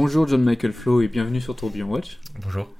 Bonjour John Michael Flo et bienvenue sur Tourbillon Watch. Bonjour.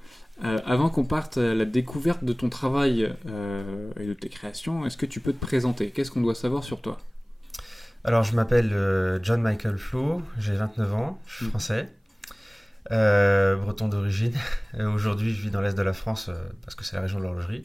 Euh, avant qu'on parte à la découverte de ton travail euh, et de tes créations, est-ce que tu peux te présenter? Qu'est-ce qu'on doit savoir sur toi? Alors, je m'appelle euh, John Michael Flo, j'ai 29 ans, je suis Mm. français, breton d'origine. Aujourd'hui, je vis dans l'est de la France parce que c'est la région de l'horlogerie.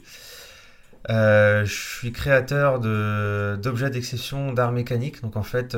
Je suis créateur de- d'objets d'exception d'art mécanique, donc en fait,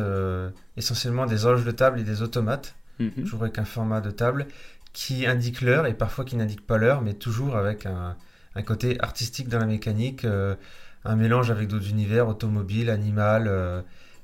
essentiellement des horloges de table et des automates, Mhm. toujours avec un format de table qui indique l'heure et parfois qui n'indique pas l'heure, mais toujours avec un, un côté artistique dans la mécanique, euh, un mélange avec d'autres univers, automobile, animal euh,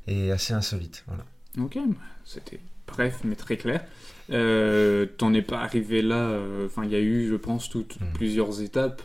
et assez insolite. Voilà. Ok, bah, c'était bref mais très clair. Euh, T'en es pas arrivé là, euh, enfin il y a eu je pense toutes, Mm. plusieurs étapes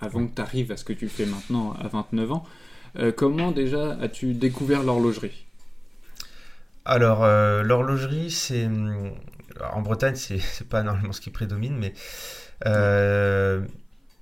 avant que tu arrives à ce que tu fais maintenant à 29 ans. Comment déjà as-tu découvert l'horlogerie? Alors, euh, l'horlogerie, c'est. hum, En Bretagne, c'est pas normalement ce qui prédomine, mais euh,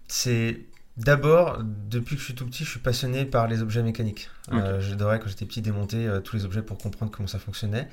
c'est. D'abord, depuis que je suis tout petit, je suis passionné par les objets mécaniques. Euh, J'adorais quand j'étais petit démonter tous les objets pour comprendre comment ça fonctionnait.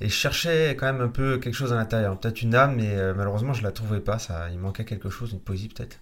Et je cherchais quand même un peu quelque chose à l'intérieur. Peut-être une âme, mais malheureusement, je la trouvais pas. Ça, il manquait quelque chose, une poésie peut-être.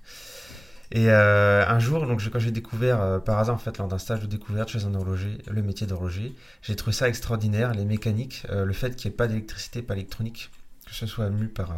Et euh, un jour, donc quand j'ai découvert euh, par hasard en fait lors d'un stage de découverte chez un horloger, le métier d'horloger, j'ai trouvé ça extraordinaire, les mécaniques, euh, le fait qu'il n'y ait pas d'électricité, pas électronique, que ce soit mu par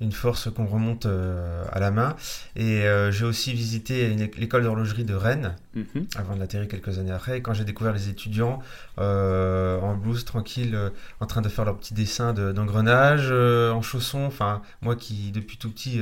une force qu'on remonte euh, à la main. Et euh, j'ai aussi visité l'école d'horlogerie de Rennes Mhm. avant d'atterrir quelques années après. Et quand j'ai découvert les étudiants euh, en blouse, tranquille, en train de faire leurs petits dessins de- d'engrenage, en chaussons, enfin, moi qui depuis tout petit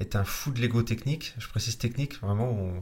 est un fou de Lego technique, je précise technique, vraiment, on,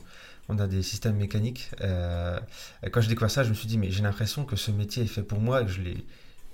on a des systèmes mécaniques. Quand j'ai découvert ça, je me suis dit, mais j'ai l'impression que ce métier est fait pour moi et que je l'ai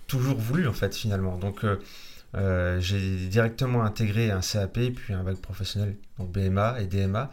toujours voulu en fait finalement. Donc euh, j'ai directement intégré un CAP puis un bac professionnel, donc BMA et DMA.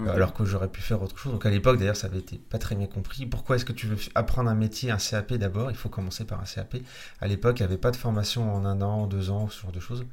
Euh, alors que j'aurais pu faire autre chose. Donc à l'époque, d'ailleurs, ça avait été pas très bien compris. Pourquoi est-ce que tu veux apprendre un métier, un CAP d'abord? Il faut commencer par un CAP. À l'époque, il n'y avait pas de formation en un an, deux ans, ce genre de choses.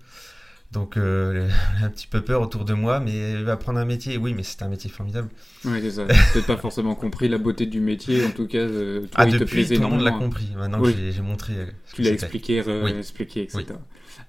Donc euh, un petit peu peur autour de moi, mais apprendre un métier, oui, mais c'est un métier formidable. Ouais, c'est ça. Peut-être pas forcément compris la beauté du métier, en tout cas, euh, toi, Ah, il te depuis, plaisait tout le monde l'a énormément. compris. Maintenant Oui. que j'ai- montré. euh, Tu l'as expliqué, Oui. réexpliqué, etc.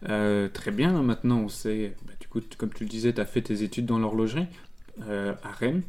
Euh, très bien, maintenant on sait, bah, du coup, comme tu le disais, tu as fait tes études dans l'horlogerie euh, à Rennes.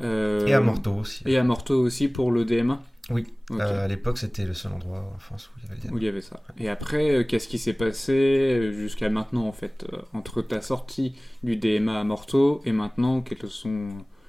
Euh, Et à Morteau aussi. Et à Morteau aussi pour le DMA Oui. À l'époque, c'était le seul endroit en France où il y avait le Où il y avait ça. Et après, qu'est-ce qui s'est passé jusqu'à maintenant, en fait, entre ta sortie du DMA à Morteau et maintenant, quels sont...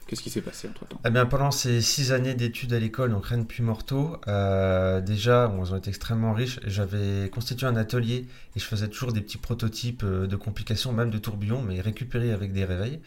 qu'est-ce qui s'est passé entre temps Eh bien, pendant ces six années d'études à l'école, donc Rennes puis Morteau, euh, déjà, ont été extrêmement riches. J'avais constitué un atelier et je faisais toujours des petits prototypes euh, de complications, même de tourbillons, mais récupérés avec des réveils.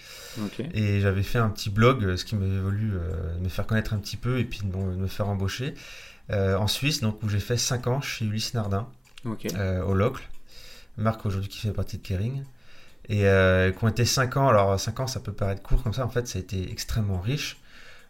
Et j'avais fait un petit blog, euh, ce qui m'avait voulu euh, me faire connaître un petit peu et puis bon, me faire embaucher. Euh, en Suisse, donc où j'ai fait cinq ans chez Ulysse Nardin au Locle, marque aujourd'hui qui fait partie de Kering, et euh, qui ont été 5 ans. Alors 5 ans, ça peut paraître court comme ça, en fait, ça a été extrêmement riche.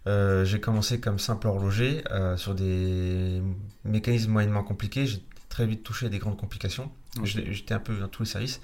Euh, j'ai commencé comme simple horloger euh, sur des mécanismes moyennement compliqués. J'ai très vite touché à des grandes complications. J'étais un peu dans tous les services.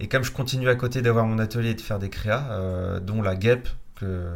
Et comme je continue à côté d'avoir mon atelier et de faire des créas, euh, dont la guêpe, que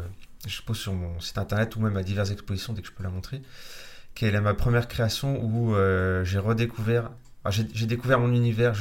je pose sur mon site internet ou même à diverses expositions dès que je peux la montrer, qui est ma première création où j'ai redécouvert J'ai j'ai découvert mon univers,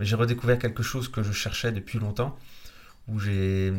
j'ai redécouvert quelque chose que je cherchais depuis longtemps, où j'ai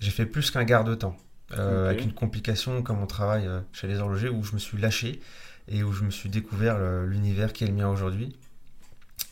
fait plus qu'un garde-temps, euh, avec une complication comme mon travail euh, chez les horlogers, où je me suis lâché et où je me suis découvert l'univers qui est le mien aujourd'hui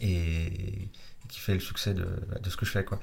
et qui fait le succès de, de ce que je fais. Quoi.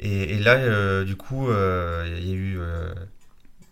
Et, et là, euh, du coup, euh, il y a eu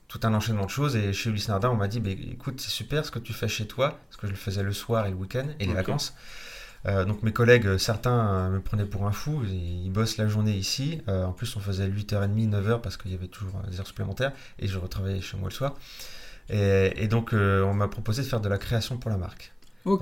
tout un enchaînement de choses. Et chez Ulysse Nardin, on m'a dit bah, écoute, c'est super ce que tu fais chez toi, parce que je le faisais le soir et le week-end et les vacances. Euh, donc mes collègues, euh, certains euh, me prenaient pour un fou, ils, ils bossent la journée ici. Euh, en plus, on faisait 8h30, 9h parce qu'il y avait toujours des heures supplémentaires et je retravaillais chez moi le soir. Et, et donc, euh, on m'a proposé de faire de la création pour la marque.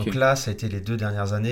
Donc là, ça a été les deux dernières années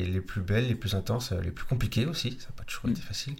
et les plus belles, les plus intenses, les plus compliquées aussi. Ça n'a pas toujours Mm. été facile.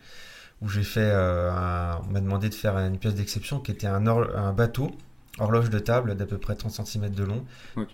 Où j'ai fait, un- on m'a demandé de faire une pièce d'exception qui était un bateau, horloge de table d'à peu près 30 cm de long,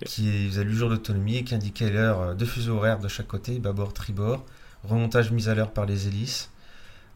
qui faisait 8 jours d'autonomie et qui indiquait l'heure euh, de fuseaux horaires de chaque côté, bâbord, tribord, remontage mise à l'heure par les hélices,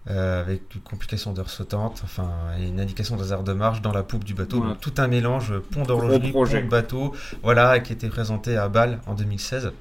euh, avec une complication d'heures sautantes, enfin, et une indication des heures de marche dans la poupe du bateau. Donc, tout un mélange, pont d'horlogerie, pont de bateau, voilà, qui était présenté à Bâle en 2016.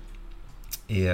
Et,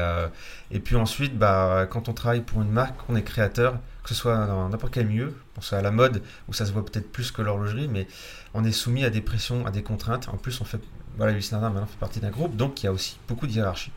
et puis ensuite, bah, quand on travaille pour une marque, on est créateur, que ce soit dans n'importe quel milieu, pour ça à la mode, où ça se voit peut-être plus que l'horlogerie, mais on est soumis à des pressions, à des contraintes. En plus, on fait, voilà, Luis maintenant fait partie d'un groupe, donc il y a aussi beaucoup de hiérarchie.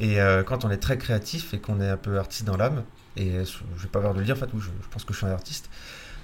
Et euh, quand on est très créatif et qu'on est un peu artiste dans l'âme, et je vais pas avoir de le dire, en fait, je, je, pense que je suis un artiste,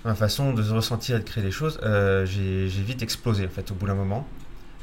ma façon de se ressentir et de créer des choses, euh, j'ai vite explosé, en fait, au bout d'un moment.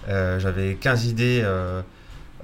Euh, j'avais 15 idées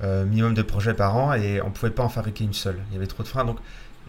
minimum de projets par an et on pouvait pas en fabriquer une seule. Il y avait trop de freins, donc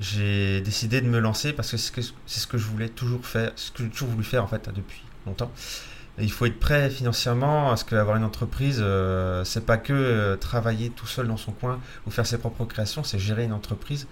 j'ai décidé de me lancer parce que c'est ce que je voulais toujours faire, ce que j'ai toujours voulu faire en fait depuis longtemps. il faut être prêt financièrement parce qu'avoir une entreprise, euh, c'est pas que euh, travailler tout seul dans son coin ou faire ses propres créations, c'est gérer une entreprise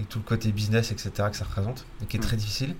et tout le côté business, etc. que ça représente et qui est très difficile.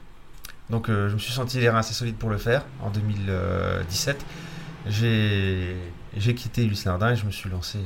Donc euh, je me suis senti les reins assez solides pour le faire en 2017. J'ai quitté Ulysse Nardin et je me suis lancé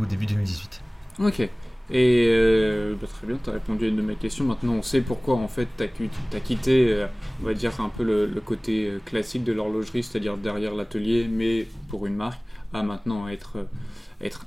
au début 2018. Ok. Et euh, bah, très bien, tu as répondu à une de mes questions. Maintenant, on sait pourquoi en fait tu as, quitté, euh, on va dire, un peu le, côté euh, classique de l'horlogerie, c'est-à-dire derrière l'atelier, mais pour une marque, à maintenant être,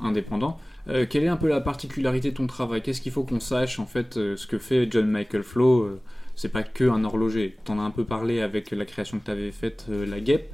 indépendant. quelle est un peu la particularité de ton travail? Qu'est-ce qu'il faut qu'on sache en fait ce que fait John Michael Flow C'est pas que un horloger. Tu en as un peu parlé avec la création que tu avais faite, la guêpe.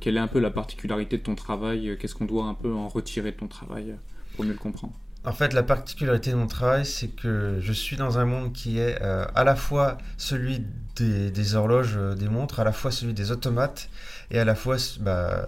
quelle est un peu la particularité de ton travail? Qu'est-ce qu'on doit un peu en retirer de ton travail pour mieux le comprendre? En fait, la particularité de mon travail, c'est que je suis dans un monde qui est euh, à la fois celui des, horloges, euh, des montres, à la fois celui des automates, et à la fois, bah,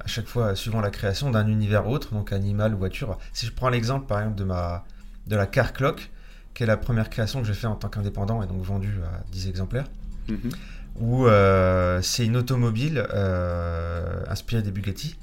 à chaque fois, suivant la création d'un univers autre, donc animal voiture. Si je prends l'exemple, par exemple, de, ma, de la Car Clock, qui est la première création que j'ai fait en tant qu'indépendant et donc vendue à 10 exemplaires, mm-hmm. où euh, c'est une automobile inspirée des Bugatti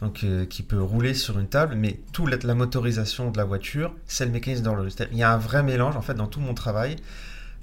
donc euh, qui peut rouler sur une table, mais toute la, motorisation de la voiture, c'est le mécanisme d'horloge. Il y a un vrai mélange, en fait, dans tout mon travail,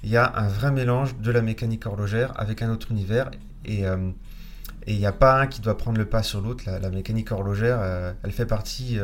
il y a un vrai mélange de la mécanique horlogère avec un autre univers, et euh, il n'y a pas un qui doit prendre le pas sur l'autre. La, mécanique horlogère, euh, elle fait partie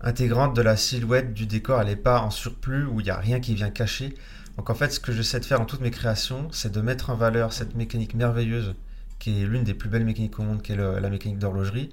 intégrante de la silhouette du décor, elle n'est pas en surplus où il n'y a rien qui vient cacher. Donc en fait, ce que j'essaie de faire dans toutes mes créations, c'est de mettre en valeur cette mécanique merveilleuse qui est l'une des plus belles mécaniques au monde, qui est la mécanique d'horlogerie,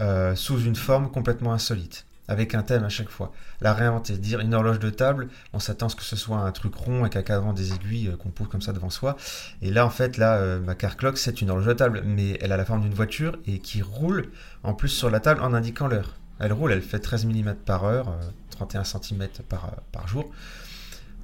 euh, sous une forme complètement insolite, avec un thème à chaque fois. La réinventer, dire une horloge de table, on s'attend à ce que ce soit un truc rond avec un cadran des aiguilles euh, qu'on pose comme ça devant soi. Et là, en fait, là, euh, ma car clock, c'est une horloge de table, mais elle a la forme d'une voiture et qui roule en plus sur la table en indiquant l'heure. Elle roule, elle fait 13 mm par heure, 31 cm par, par jour.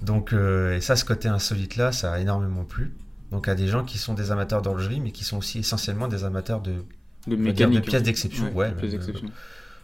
Donc, et ça, ce côté insolite là, ça a énormément plu. Donc à des gens qui sont des amateurs d'horlogerie, mais qui sont aussi essentiellement des amateurs de, de, mécanique, de pièces d'exception. Ouais,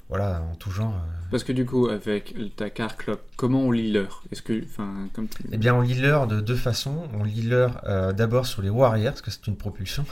voilà, en tout genre. Euh. Parce que du coup, avec ta car clock, comment on lit l'heure? Est-ce que, enfin, comme Eh bien, on lit l'heure de deux façons. On lit l'heure euh, d'abord sur les roues arrière, parce que c'est une propulsion.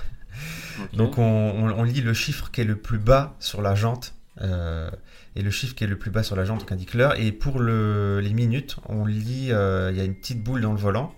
Donc, on, lit le chiffre qui est le plus bas sur la jante. Euh, et le chiffre qui est le plus bas sur la jante qui indique l'heure. Et pour le, les minutes, on lit, il y a une petite boule dans le volant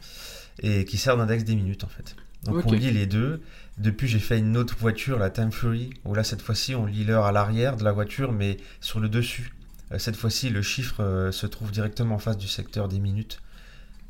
et qui sert d'index des minutes en fait. Donc on lit les deux. Depuis, j'ai fait une autre voiture, la Time Fury, où là, cette fois-ci, on lit l'heure à l'arrière de la voiture, mais sur le dessus. Euh, cette fois-ci, le chiffre euh, se trouve directement en face du secteur des minutes.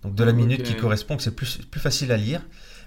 Donc de la minute qui correspond, c'est plus, plus facile à lire.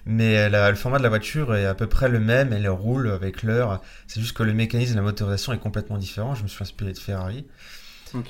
Mais le format de la voiture est à peu près le même, elle roule avec l'heure. C'est juste que le mécanisme et la motorisation est complètement différent. Je me suis inspiré de Ferrari.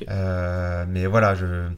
Euh, mais voilà, je,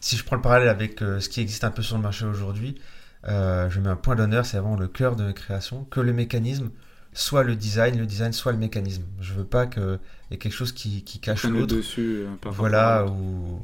si je prends le parallèle avec ce qui existe un peu sur le marché aujourd'hui, je mets un point d'honneur, c'est vraiment le cœur de mes créations, que le mécanisme soit le design, le design soit le mécanisme. Je veux pas qu'il y ait quelque chose qui, cache l'autre. dessus. Euh, voilà, ou...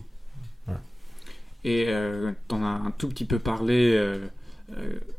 Et euh, tu en as un tout petit peu parlé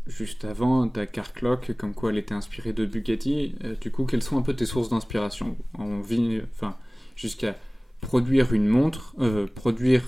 juste avant, ta car clock, comme quoi elle était inspirée de Bugatti. du coup, quelles sont un peu tes sources d'inspiration? En enfin, jusqu'à produire une montre, produire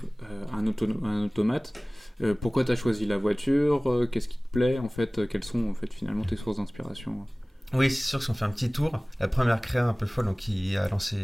un, un automate. Euh, pourquoi tu as choisi la voiture euh, Qu'est-ce qui te plaît en fait euh, Quelles sont en fait finalement tes sources d'inspiration Oui, c'est sûr que si on fait un petit tour, la première créa un peu folle donc, qui a lancé,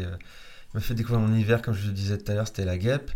m'a fait découvrir mon univers comme je le disais tout à l'heure, c'était la guêpe.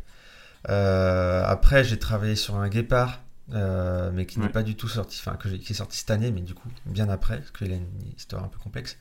après, j'ai travaillé sur un guépard, mais qui n'est pas du tout sorti, enfin qui est sorti cette année, mais du coup bien après, parce qu'il a une histoire un peu complexe.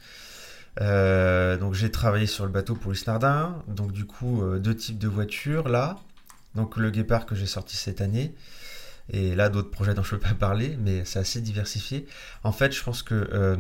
Donc j'ai travaillé sur le bateau pour l'Isnardin, donc du coup deux types de voitures là, donc le guépard que j'ai sorti cette année, et là d'autres projets dont je ne peux pas parler, mais c'est assez diversifié. En fait, je pense que euh,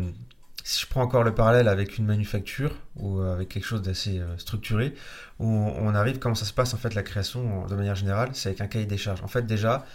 si je prends encore le parallèle avec une manufacture ou avec quelque chose d'assez structuré, où on arrive, comment ça se passe en fait la création de manière générale, c'est avec un cahier des charges. En fait, déjà,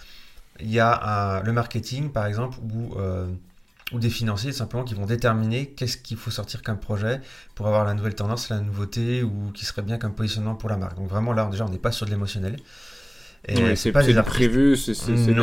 il y a le marketing, par exemple, où ou des financiers simplement qui vont déterminer qu'est-ce qu'il faut sortir comme projet pour avoir la nouvelle tendance, la nouveauté ou qui serait bien comme positionnement pour la marque. Donc vraiment là déjà on n'est pas sur de l'émotionnel. Et c'est pas des prévu, c'est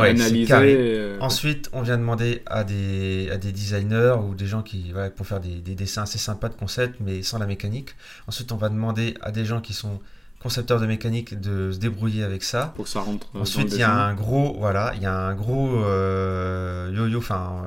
analysé. Euh, Ensuite, on vient demander à des, à des designers ou des gens qui voilà, pour faire des, des dessins assez sympas de concept mais sans la mécanique. Ensuite, on va demander à des gens qui sont concepteur de mécanique de se débrouiller avec ça. Pour que ça rentre. Ensuite, il y a un gros, voilà, il y a un gros euh, yo-yo, enfin,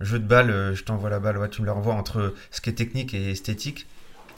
jeu de balle. Euh, je t'envoie la balle, ouais, tu me la renvoies entre ce qui est technique et esthétique,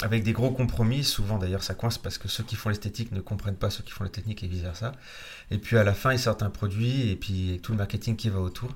avec des gros compromis. Souvent, d'ailleurs, ça coince parce que ceux qui font l'esthétique ne comprennent pas ceux qui font la technique et vice versa. Et puis à la fin, ils sortent un produit et puis tout le marketing qui va autour.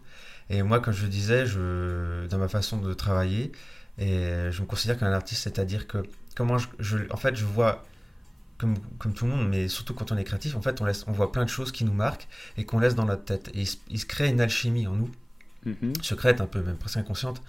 Et moi, comme je le disais, je, dans ma façon de travailler, et je me considère comme un artiste, c'est-à-dire que comment je, en fait, je vois comme, comme, tout le monde, mais surtout quand on est créatif, en fait, on, laisse, on voit plein de choses qui nous marquent et qu'on laisse dans notre tête. Et il, se crée une alchimie en nous, mm-hmm. secrète un peu, même presque inconsciente.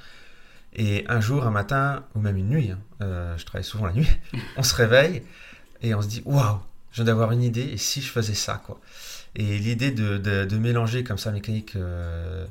Et un jour, un matin, ou même une nuit, hein, euh, je travaille souvent la nuit, on se réveille et on se dit Waouh, je viens d'avoir une idée, et si je faisais ça quoi Et l'idée de, de, mélanger comme ça mécanique euh,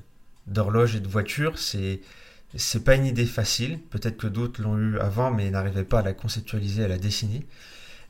d'horloge et de voiture, c'est. C'est pas une idée facile, peut-être que d'autres l'ont eu avant mais n'arrivaient pas à la conceptualiser, à la dessiner.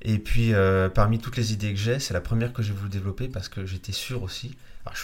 Et puis, euh, parmi toutes les idées que j'ai, c'est la première que j'ai voulu développer parce que j'étais sûr aussi,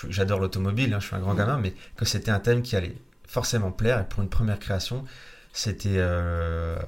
j'adore l'automobile, hein, je suis un grand mm. gamin, mais que c'était un thème qui allait forcément plaire. Et pour une première création, c'était euh,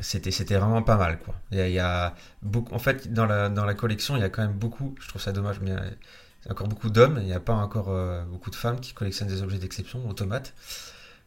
c'était c'était vraiment pas mal. Quoi. Il, y a, beaucoup, en fait, dans la, dans la collection, il y a quand même beaucoup, je trouve ça dommage, mais il y a encore beaucoup d'hommes, il n'y a pas encore euh, beaucoup de femmes qui collectionnent des objets d'exception, automates.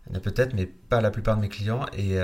Il y en a peut-être, mais pas la plupart de mes clients. Et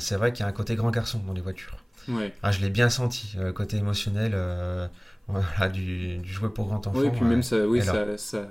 c'est vrai qu'il y a un côté grand garçon dans les voitures. Ah, je l'ai bien senti, euh, côté émotionnel euh, du, du, jouet pour grand enfant. Oui, puis même ça, oui, ça, ça,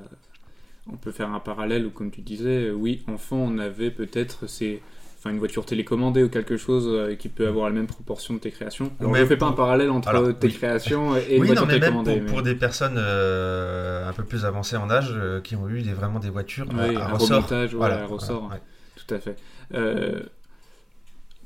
on peut faire un parallèle où, comme tu disais, euh, oui, enfant, on avait peut-être ces enfin une voiture télécommandée ou quelque chose qui peut avoir la même proportion de tes créations. Alors, je ne fais pas un parallèle entre tes créations et une voiture télécommandée. Même pour, des personnes un peu plus avancées en âge qui ont eu des, vraiment des voitures à, ressort. voilà, ressort. Tout à fait.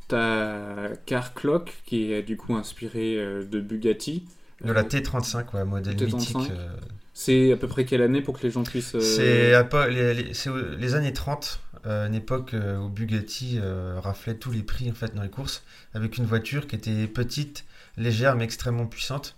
T'as Car Clock qui est du coup inspiré euh, de Bugatti. De la T35, ouais, modèle mythique. Euh. C'est à peu près quelle année pour que les gens puissent. Euh, c'est les, les, années 30, une époque où Bugatti raflait tous les prix en fait dans les courses, avec une voiture qui était petite, légère mais extrêmement puissante.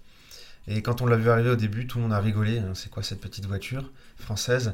Et quand on l'a vu arriver au début, tout le monde a rigolé. Hein, c'est quoi cette petite voiture française?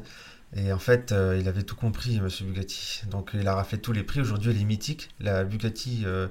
Et en fait, euh, il avait tout compris, Monsieur Bugatti. Donc il a raflé tous les prix. Aujourd'hui, elle est mythique. La Bugatti euh,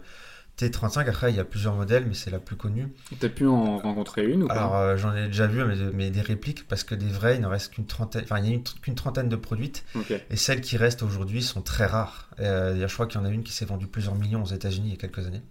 T35, après, il y a plusieurs modèles, mais c'est la plus connue. Tu as pu en rencontrer une ou pas Alors, euh, j'en ai déjà vu, mais, des répliques, parce que des vrais, il n'en reste qu'une trentaine. Enfin, il n'y a qu'une trentaine de produites. Et celles qui restent aujourd'hui sont très rares. je crois qu'il y en a une qui s'est vendue plusieurs millions aux États-Unis il y a quelques années.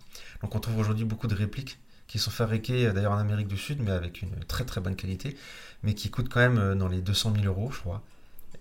Donc, on trouve aujourd'hui beaucoup de répliques qui sont fabriquées d'ailleurs en Amérique du Sud, mais avec une très très bonne qualité, mais qui coûtent quand même dans les 200 000 euros, je crois.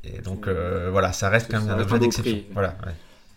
Et donc euh, voilà, ça reste quand même un objet d'exception. Voilà,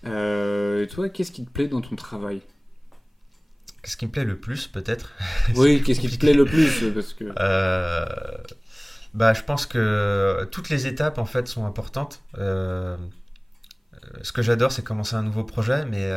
euh, et toi, qu'est-ce qui te plaît dans ton travail? Qu'est-ce qui me plaît le plus, peut-être Oui, qu'est-ce qui te plaît le plus parce que... Euh, bah, je pense que toutes les étapes en fait sont importantes. ce que j'adore, c'est commencer un nouveau projet, mais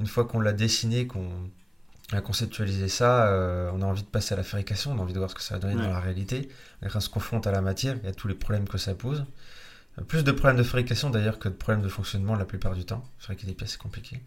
une fois qu'on l'a dessiné, qu'on a conceptualisé ça, on a envie de passer à la fabrication, on a envie de voir ce que ça va donner dans la réalité. on se confronte à la matière et à tous les problèmes que ça pose. Plus de problèmes de fabrication d'ailleurs que de problèmes de fonctionnement la plupart du temps. Fabriquer des pièces, c'est compliqué.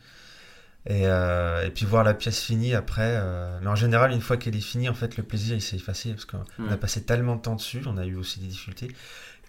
Et, euh, et, puis voir la pièce finie après. Euh, mais en général, une fois qu'elle est finie, en fait, le plaisir il s'est effacé parce qu'on a passé tellement de temps dessus, on a eu aussi des difficultés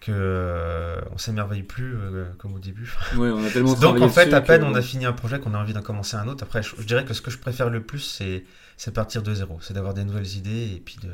que euh, on s'émerveille plus comme au début. Ouais, on a tellement Donc en fait, à peine on a fini un projet qu'on a envie d'en commencer un autre. Après, je, dirais que ce que je préfère le plus, c'est c'est partir de zéro, c'est d'avoir des nouvelles idées et puis de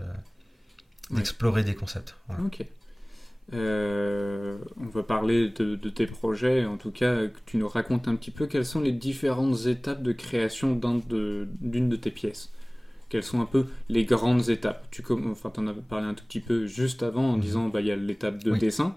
d'explorer des concepts. Ok. Euh, on va parler de, tes projets, en tout cas, que tu nous racontes un petit peu quelles sont les différentes étapes de création d'une de, tes pièces. Quelles sont un peu les grandes étapes? Tu enfin, en as parlé un tout petit peu juste avant en mhm. disant bah, il y a l'étape de dessin.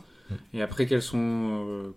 Et après, quelles sont. Euh,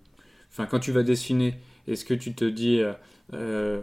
enfin, quand tu vas dessiner, est-ce que tu te dis euh,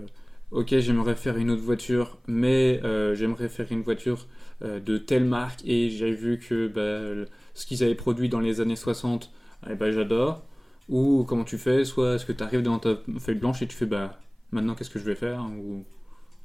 Ok, j'aimerais faire une autre voiture, mais j'aimerais faire une voiture de telle marque et j'ai vu que. Bah, ce qu'ils avaient produit dans les années 60, eh ben, j'adore. Ou comment tu fais Soit est-ce que tu arrives dans ta feuille blanche et tu fais bah maintenant qu'est-ce que je vais faire ou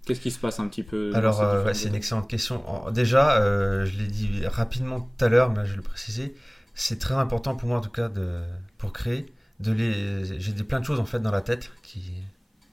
qu'est-ce qui se passe un petit peu Alors, euh, c'est une excellente question. Déjà, euh, je l'ai dit rapidement tout à l'heure, mais je vais le préciser. C'est très important pour moi, en tout cas, de, pour créer. De les... J'ai des, plein de choses en fait dans la tête qui,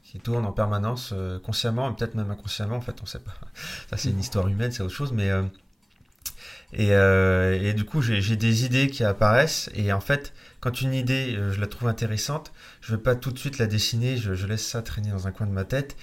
qui tournent en permanence, euh, consciemment et peut-être même inconsciemment. En fait, on sait pas. Ça, c'est une histoire humaine, c'est autre chose. Mais et, euh, et du coup, j'ai des idées qui apparaissent. Et en fait, quand une idée, euh, je la trouve intéressante, je vais pas tout de suite la dessiner. Je, je laisse ça traîner dans un coin de ma tête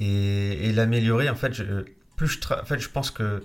et, et l'améliorer. En fait, je, plus je, tra- en fait, je pense que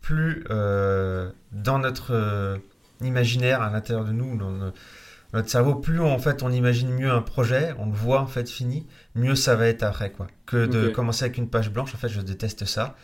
plus euh, dans notre euh, imaginaire à l'intérieur de nous, dans no- notre cerveau, plus en fait on imagine mieux un projet, on le voit en fait fini, mieux ça va être après quoi. Que de commencer avec une page blanche, en fait, je déteste ça.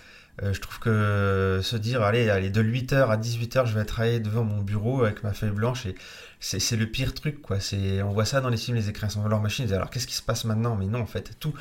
Euh, je trouve que se dire, allez, allez, de 8h à 18h, je vais travailler devant mon bureau avec ma feuille blanche, et c'est le pire truc, quoi. On voit ça dans les films, les écrans sont leur machine, alors qu'est-ce qui se passe maintenant? Mais non, en fait, tout,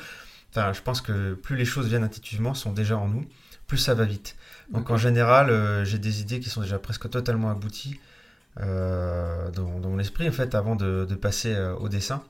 enfin, je pense que plus les choses viennent intuitivement, sont déjà en nous, plus ça va vite. Donc en général, euh, j'ai des idées qui sont déjà presque totalement abouties euh, dans, dans mon esprit, en fait, avant de, de passer euh, au dessin.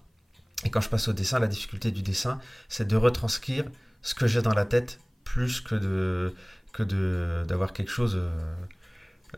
Et quand je passe au dessin, la difficulté du dessin, c'est de retranscrire ce que j'ai dans la tête plus que de que de d'avoir quelque chose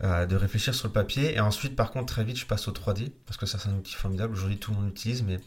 euh, de réfléchir sur le papier. Et ensuite par contre très vite je passe au 3D parce que ça c'est un outil formidable. Aujourd'hui tout le monde l'utilise mais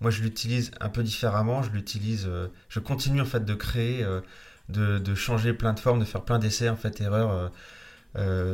moi je l'utilise un peu différemment. Je l'utilise euh, je continue en fait de créer euh, de, de changer plein de formes de faire plein d'essais en fait erreurs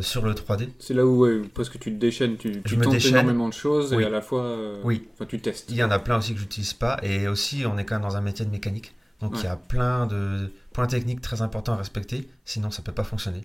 sur le 3D C'est là où, ouais, parce que tu te déchaînes, tu, tu tentes énormément de choses Oui. et à la fois, Oui. tu testes. Il y en a plein aussi que j'utilise pas. Et aussi on est quand même dans un métier de mécanique donc il y a plein de points techniques très importants à respecter. Sinon ça peut pas fonctionner.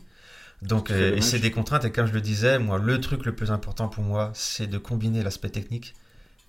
Donc euh, et c'est des contraintes. Et comme je le disais moi le truc le plus important pour moi c'est de combiner l'aspect technique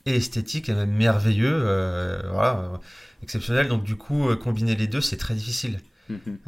et esthétique et même merveilleux euh, voilà euh, exceptionnel. Donc du coup euh, combiner les deux c'est très difficile.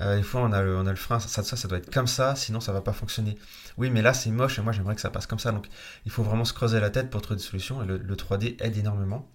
Euh, des fois, on a le, on a le frein, ça, ça, ça doit être comme ça, sinon ça va pas fonctionner. Oui, mais là, c'est moche. Et moi, j'aimerais que ça passe comme ça. Donc, il faut vraiment se creuser la tête pour trouver des solutions. Et le, le 3D aide énormément.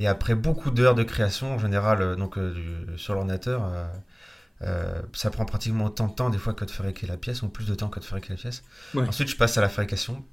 Et après beaucoup d'heures de création, en général, euh, donc euh, du- sur l'ordinateur, euh, ça prend pratiquement autant de temps des fois que de fabriquer la pièce, ou plus de temps que de fabriquer la pièce. Ouais. Ensuite, je passe à la fabrication.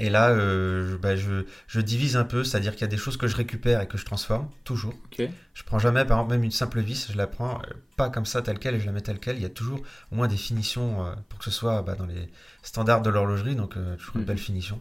Et là, euh, je, bah, je, je divise un peu, c'est-à-dire qu'il y a des choses que je récupère et que je transforme, toujours. Ok. Je prends jamais, par exemple, même une simple vis, je la prends pas comme ça, telle quelle, et je la mets telle quelle. Il y a toujours au moins des finitions euh, pour que ce soit bah, dans les standards de l'horlogerie, donc toujours une Mhm. belle finition.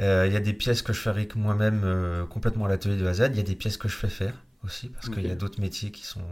Euh, Il y a des pièces que je fabrique moi-même euh, complètement à l'atelier de A à Z. Il y a des pièces que je fais faire aussi, parce qu'il y a d'autres métiers qui sont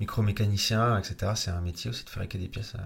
micromécaniciens, etc. C'est un métier aussi de fabriquer des pièces. euh.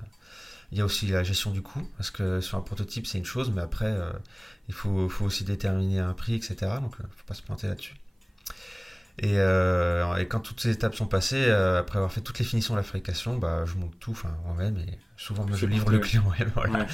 Il y a aussi la gestion du coût, parce que sur un prototype, c'est une chose, mais après, euh, il faut, faut aussi déterminer un prix, etc. Donc, il ne faut pas se planter là-dessus. Et, euh, et quand toutes ces étapes sont passées, euh, après avoir fait toutes les finitions de la fabrication, bah, je monte tout moi-même et souvent je livre le client. et voilà. Ouais.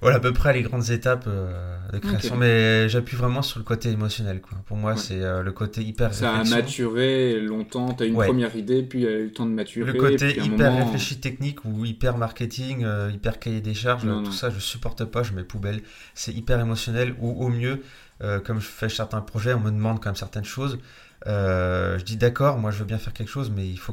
Voilà à peu près les grandes étapes euh, de création. Mais j'appuie vraiment sur le côté émotionnel. Quoi. Pour moi, Ouais. c'est euh, le côté hyper Ça a maturé longtemps, tu as une Ouais. première idée, puis il y a eu le temps de maturer. Le côté puis hyper moment- réfléchi technique ou hyper marketing, euh, hyper cahier des charges, Non, tout non. ça, je supporte pas, je mets poubelle. C'est hyper émotionnel ou au mieux, euh, comme je fais certains projets, on me demande quand même certaines choses. Euh, je dis d'accord, moi je veux bien faire quelque chose, mais il faut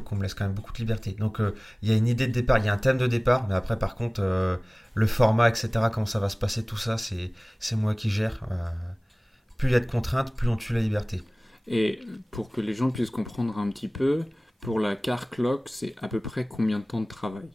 qu'on me laisse quand même beaucoup de liberté. Donc euh, il y a une idée de départ, il y a un thème de départ, mais après par contre euh, le format, etc., comment ça va se passer, tout ça, c'est c'est moi qui gère. Euh, plus il y a de contraintes, plus on tue la liberté. Et pour que les gens puissent comprendre un petit peu, pour la car clock, c'est à peu près combien de temps de travail?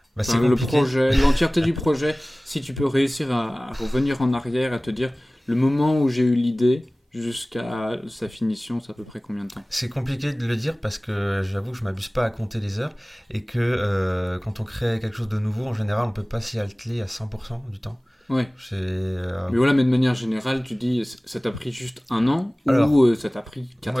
Bah, Enfin, Le projet, l'entièreté du projet, si tu peux réussir à, à revenir en arrière, à te dire le moment où j'ai eu l'idée jusqu'à sa finition, c'est à peu près combien de temps? C'est compliqué de le dire parce que j'avoue que je m'abuse pas à compter les heures et que euh, quand on crée quelque chose de nouveau, en général, on peut pas s'y atteler à 100% du temps. Ouais. Euh, Mais voilà, mais de manière générale, tu dis ça t'a pris juste un an Alors, ou euh, ça t'a pris 4 moi,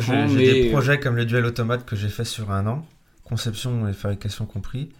ans j'ai mais... des projets comme le duel automate que j'ai fait sur un an, conception et fabrication compris.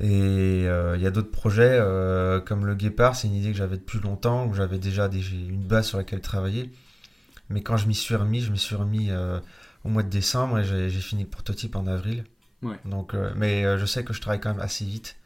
Et euh, il y a d'autres projets euh, comme le guépard, c'est une idée que j'avais depuis longtemps, où j'avais déjà des, une base sur laquelle travailler. Mais quand je m'y suis remis, je m'y suis remis euh, au mois de décembre et j'ai fini le prototype en avril. Ouais. Donc, euh, mais euh, je sais que je travaille quand même assez vite.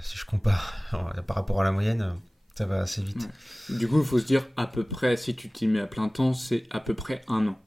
Si je compare par rapport à la moyenne, ça va assez vite. Du coup, il faut se dire à peu près, si tu t'y mets à plein temps, c'est à peu près un an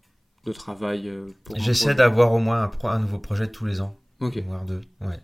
de travail pour J'essaie d'avoir au moins un, pro- un nouveau projet tous les ans, Ok. voire deux. Ouais.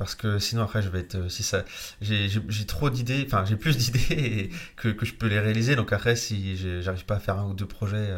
Parce que sinon après je vais être si ça j'ai trop d'idées enfin j'ai plus d'idées que, que, je peux les réaliser. Donc après si j'arrive pas à faire un ou deux projets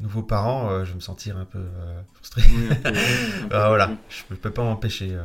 nouveaux par an je vais me sentir un peu frustré. Voilà. je, peux pas m'empêcher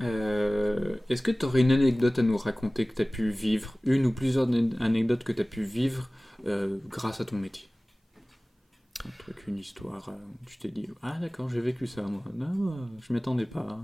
est-ce que tu aurais une anecdote à nous raconter que tu as pu vivre? Une ou plusieurs anecdotes que tu as pu vivre grâce à ton métier? Un truc, une histoire, tu t'es dit, ah d'accord, j'ai vécu ça moi. Non, je m'attendais pas.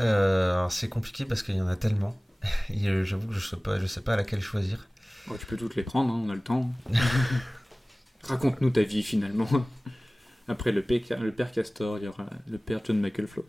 Euh, c'est compliqué parce qu'il y en a tellement. J'avoue que je sais pas, je sais pas à laquelle choisir. Oh, tu peux toutes les prendre, hein, on a le temps. Raconte-nous ta vie finalement. Après le père, le père Castor, il y aura le père John McElflow.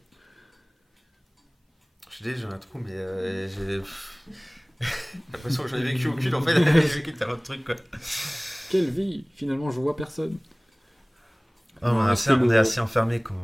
Je dis, j'ai un trou, mais euh, j'ai l'impression que j'en ai vécu aucune en fait. j'ai vécu tellement de trucs quoi. Quelle vie Finalement, je vois personne. Ah, on, est assez, enfermé quand.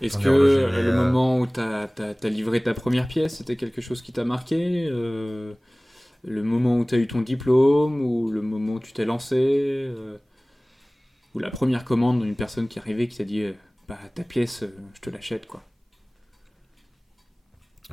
Est-ce que le moment où tu as, livré ta première pièce, c'était quelque chose qui t'a marqué euh, Le moment où tu as eu ton diplôme Ou le moment où tu t'es lancé euh, Ou la première commande d'une personne qui est arrivée qui t'a dit euh, Bah, ta pièce, je te l'achète, quoi?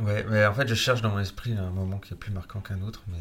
Ouais, mais en fait, je cherche dans mon esprit un moment qui est plus marquant qu'un autre, mais.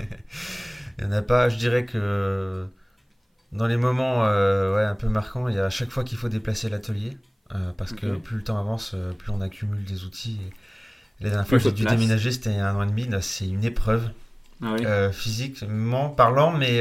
Il n'y en a pas, je dirais que dans les moments euh, ouais, un peu marquants, il y a à chaque fois qu'il faut déplacer l'atelier. Euh, parce que plus le temps avance, euh, plus on accumule des outils. Et la dernière fois que j'ai dû déménager, c'était il y a un an et demi. C'est une épreuve. Ah physiquement parlant, mais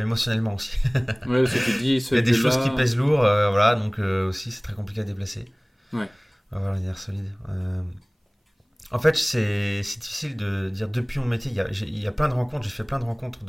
émotionnellement aussi. ouais, ce que tu dis, il y a des choses qui pèsent lourd, voilà, donc aussi c'est très compliqué à déplacer. Ouais. Avoir une solide. En fait, c'est difficile de dire depuis mon métier. Il y a, il y a plein de rencontres. J'ai fait plein de rencontres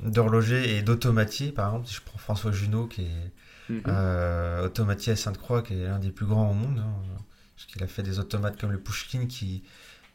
d'horlogers et d'automatiers. Par exemple, si je prends François Junot, qui est mhm. euh, automatier à Sainte-Croix, qui est l'un des plus grands au monde. Hein, parce qu'il a fait des automates comme le Pushkin, qui,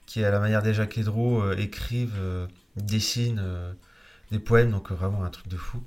qui à la manière des Jacques Hédro, euh, écrivent, euh, dessinent des poèmes. Donc vraiment un truc de fou.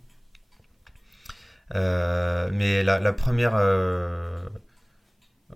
mais la, la première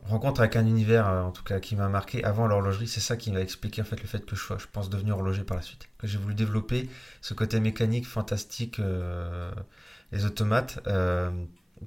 rencontre avec un univers, euh, en tout cas, qui m'a marqué avant l'horlogerie. C'est ça qui m'a expliqué en fait le fait que je sois, je pense, devenu horloger par la suite. Que j'ai voulu développer ce côté mécanique fantastique, euh, les automates. Euh,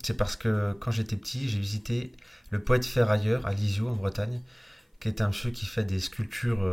c'est parce que quand j'étais petit, j'ai visité le poète ferrailleur à Lisieux en Bretagne, qui est un monsieur qui fait des sculptures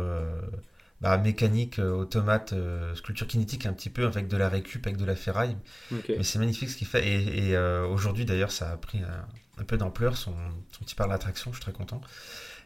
bah, mécaniques, automates, sculptures kinétiques un petit peu avec de la récup, avec de la ferraille. Mais c'est magnifique ce qu'il fait. Et, aujourd'hui d'ailleurs, ça a pris un un peu d'ampleur, son, petit par l'attraction, je suis très content.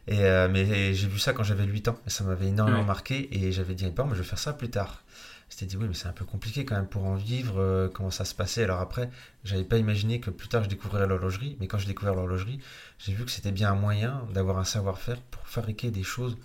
Et, euh, mais j'ai vu ça quand j'avais 8 ans, et ça m'avait énormément marqué, et j'avais dit, bon, mais je vais faire ça plus tard. C'était dit, oui, mais c'est un peu compliqué quand même pour en vivre, euh, comment ça se passait. Alors après, j'avais pas imaginé que plus tard je découvrirais l'horlogerie, mais quand j'ai découvert l'horlogerie, j'ai vu que c'était bien un moyen d'avoir un savoir-faire pour fabriquer des choses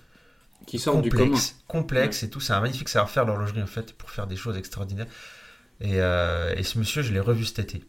qui sortent du commun. complexes et tout. C'est un magnifique savoir-faire l'horlogerie en fait, pour faire des choses extraordinaires. Et, euh, et ce monsieur, je l'ai revu cet été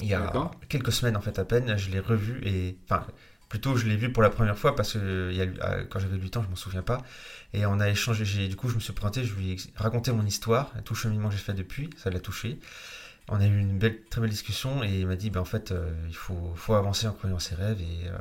il y a quelques semaines en fait à peine, je l'ai revu et enfin plutôt je l'ai vu pour la première fois parce que il y a, euh, quand j'avais 8 ans, je m'en souviens pas et on a échangé, du coup je me suis présenté, je lui ai raconté mon histoire, tout le cheminement que j'ai fait depuis, ça l'a touché. On a eu une belle, très belle discussion et il m'a dit ben en fait euh, il faut, faut avancer en croyant ses rêves et euh,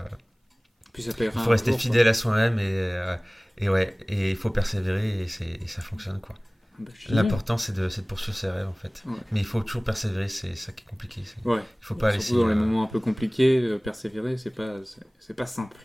Puis ça il faut rester fidèle à soi-même et, et ouais et il faut persévérer et, et ça fonctionne quoi. Bah, L'important, c'est de, de, poursuivre ses rêves, en fait. Mais il faut toujours persévérer, c'est ça qui est compliqué. Ouais. Il faut pas Surtout dans les euh, moments un peu compliqués, euh, persévérer, c'est pas, c'est pas simple.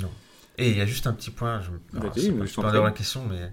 Non. Et il y a juste un petit point, je, bah, je peux la question, mais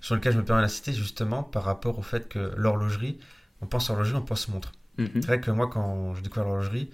sur lequel je me permets de la citer, justement, par rapport au fait que l'horlogerie, on pense horlogerie, on pense montre. Mhm. C'est vrai que moi, quand je découvre l'horlogerie,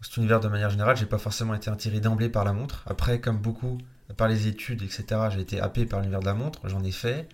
cet univers de manière générale, j'ai pas forcément été attiré d'emblée par la montre. Après, comme beaucoup, par les études, etc., j'ai été happé par l'univers de la montre, j'en ai fait.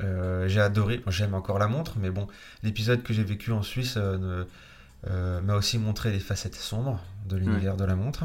Euh, j'ai adoré, j'aime encore la montre, mais bon, l'épisode que j'ai vécu en Suisse euh, euh, m'a aussi montré des facettes sombres de l'univers de la montre.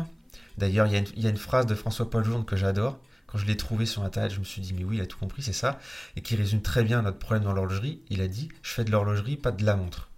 D'ailleurs, il y, y, a une phrase de François-Paul Journe que j'adore. Quand je l'ai trouvé sur Internet, je me suis dit, mais oui, il a tout compris, c'est ça. Et qui résume très bien notre problème dans l'horlogerie. Il a dit, je fais de l'horlogerie, pas de la montre.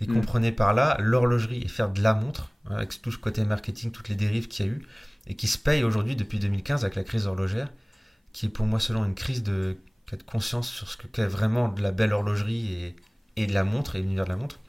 Et mm. comprenez par là, l'horlogerie et faire de la montre, hein, avec tout ce côté marketing, toutes les dérives qu'il y a eu, et qui se paye aujourd'hui depuis 2015 avec la crise horlogère, qui est pour moi selon une crise de conscience sur ce qu'est vraiment de la belle horlogerie et, et de la montre et l'univers de la montre,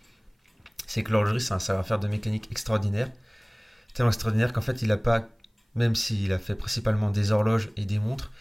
c'est que l'horlogerie, c'est un savoir-faire de mécanique extraordinaire. Tellement extraordinaire qu'en fait, il n'a pas, même s'il a fait principalement des horloges et des montres,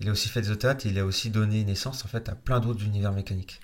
il a aussi fait des automates, il a aussi donné naissance en fait à plein d'autres univers mécaniques.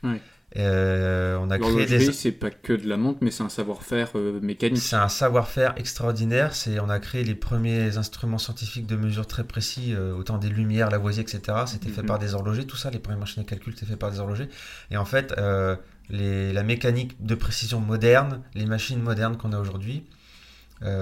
Euh, on a créé des... c'est pas que de la montre, mais c'est un savoir-faire euh, mécanique. C'est un savoir-faire extraordinaire. C'est, on a créé les premiers instruments scientifiques de mesure très précis, euh, autant des lumières, Lavoisier, etc. C'était fait Mhm. par des horlogers. Tout ça, les premières machines à calcul, c'était fait par des horlogers. Et en fait, euh, les, la mécanique de précision moderne, les machines modernes qu'on a aujourd'hui,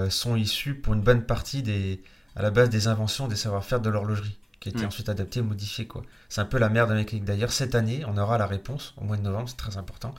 sont issues pour une bonne partie des, à la base des inventions, des savoir-faire de l'horlogerie, qui étaient Ouais. ensuite adaptés et modifiés. Quoi. C'est un peu la mère de la mécanique. D'ailleurs, cette année, on aura la réponse au mois de novembre, c'est très important.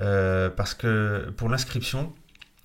Euh, parce que pour l'inscription,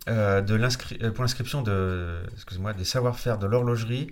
euh, de l'inscri- euh, pour l'inscription de, excuse-moi, des savoir-faire de l'horlogerie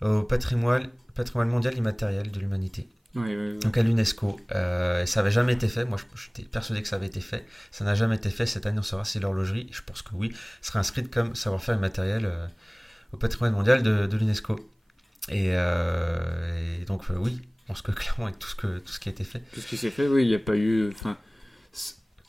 au patrimoine, patrimoine mondial immatériel de l'humanité, ouais, ouais. donc à l'UNESCO. Euh, et ça n'avait jamais été fait. Moi, je- j'étais persuadé que ça avait été fait. Ça n'a jamais été fait. Cette année, on saura si l'horlogerie, je pense que oui, sera inscrite comme savoir-faire immatériel au patrimoine mondial de, de l'UNESCO. Et, euh, et donc, euh, oui, je pense que clairement, avec tout ce, que, tout ce qui a été fait. Tout ce qui s'est fait, oui, il n'y a pas eu. Enfin,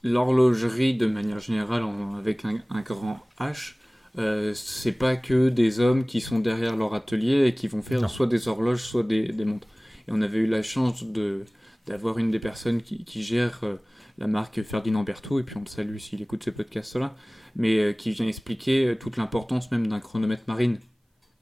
l'horlogerie, de manière générale, en- avec un, un grand H, euh, c'est pas que des hommes qui sont derrière leur atelier et qui vont faire Non. soit des horloges, soit des, des montres. Et on avait eu la chance de d'avoir une des personnes qui, qui gère euh, la marque Ferdinand Berthaud, et puis on le salue s'il écoute ce podcast-là, mais euh, qui vient expliquer toute l'importance même d'un chronomètre marine.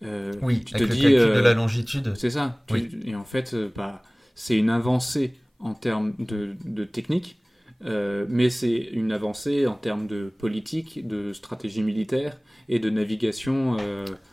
Euh, Oui, tu avec te le dis, calcul euh, de la longitude. c'est ça. Tu-. Et en fait, euh, bah, c'est une avancée en termes de, de technique, euh, mais c'est une avancée en termes de politique, de stratégie militaire et de navigation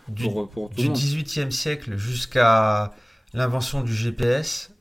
Du, pour, pour tout du le monde. 18e siècle jusqu'à l'invention du GPS,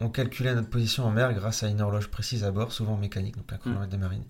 on calculait notre position en mer grâce à une horloge précise à bord, souvent mécanique, donc un chronomètre de marine.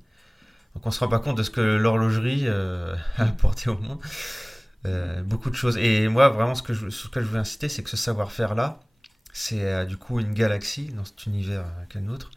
Donc on se rend pas compte de ce que l'horlogerie a apporté au monde. Euh, beaucoup de choses. Et moi, vraiment, ce que je, sur ce que je voulais inciter, c'est que ce savoir-faire-là, c'est euh, du coup une galaxie dans cet univers euh, qu'est le nôtre.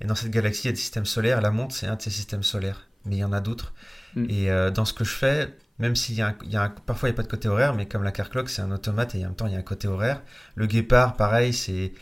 Et dans cette galaxie, il y a des systèmes solaires. La montre, c'est un de ces systèmes solaires. Mais il y en a d'autres. Mm. Et euh, dans ce que je fais, même s'il y a, un, il y a un- parfois il n'y a pas de côté horaire, mais comme la car clock, c'est un automate et en même temps il y a un côté horaire. Le guépard, pareil, c'est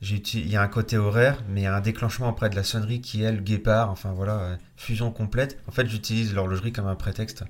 j'ai il y a un côté horaire, mais il y a un déclenchement auprès de la sonnerie qui est le guépard. Enfin voilà, fusion complète. En fait, j'utilise l'horlogerie comme un prétexte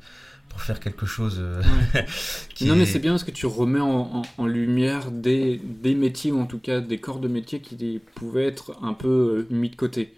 pour faire quelque chose euh, qui non, mais est- c'est bien parce que tu remets en, en- en lumière des, des métiers, ou en tout cas des corps de métier qui pouvaient être un peu euh, mis de côté.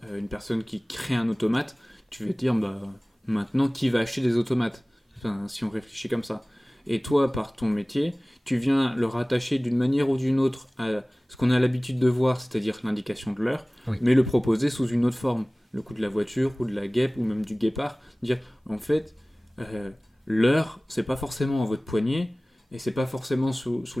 Euh, une personne qui crée un automate, tu vas te dire, bah, maintenant, qui va acheter des automates? Enfin, Si on réfléchit comme ça. Et toi, par ton métier, tu viens le rattacher d'une manière ou d'une autre à ce qu'on a l'habitude de voir, c'est-à-dire l'indication de l'heure, Oui. mais le proposer sous une autre forme. Le coup de la voiture, ou de la guêpe, ou même du guépard. Dire, en fait, euh, l'heure, c'est pas forcément à votre poignet, et c'est pas forcément sous, sous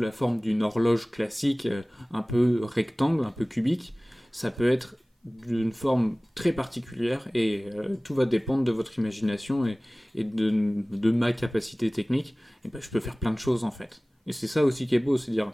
la forme d'une horloge classique, euh, un peu rectangle, un peu cubique. Ça peut être d'une forme très particulière, et euh, tout va dépendre de votre imagination et, et de, de ma capacité technique. Et ben, je peux faire plein de choses en fait. Et c'est ça aussi qui est beau, c'est dire,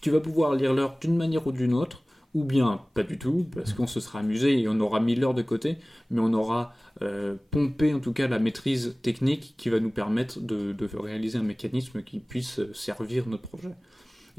tu vas pouvoir lire l'heure d'une manière ou d'une autre, ou bien pas du tout, parce qu'on se sera amusé et on aura mis l'heure de côté, mais on aura euh, pompé en tout cas la maîtrise technique qui va nous permettre de, de réaliser un mécanisme qui puisse servir notre projet.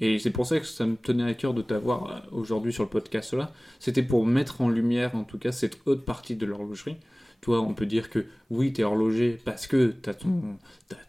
Et c'est pour ça que ça me tenait à cœur de t'avoir euh, aujourd'hui sur le podcast là. C'était pour mettre en lumière en tout cas cette haute partie de l'horlogerie. Toi, on peut dire que oui, tu es horloger parce que tu as,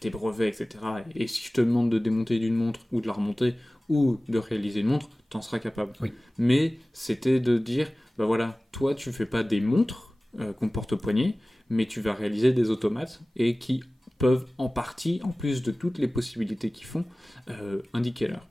tes brevets, etc. Et si je te demande de démonter d'une montre ou de la remonter ou de réaliser une montre, tu en seras capable. Oui. Mais c'était de dire, bah voilà, toi, tu fais pas des montres euh, qu'on porte au poignet, mais tu vas réaliser des automates et qui peuvent en partie, en plus de toutes les possibilités qu'ils font, euh, indiquer l'heure.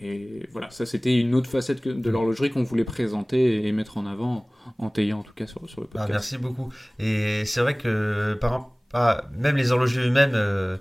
Et voilà, ça c'était une autre facette de l'horlogerie qu'on voulait présenter et mettre en avant en t'ayant en tout cas sur, sur le Ah, podcast. merci beaucoup. Et c'est vrai que par ah, même les horlogers eux-mêmes, euh,